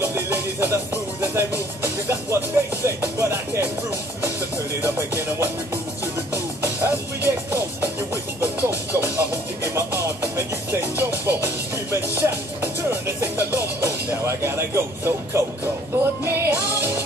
lovely ladies and that's smooth as I move. Cause that's what they say, but I can't prove. So turn it up again and watch me move to the groove. As we get close, you whisper Coco. I hold you in my arms and you say Jamboo. Scream and shout, turn and say Colombo. Now I gotta go, so Coco. Put me out.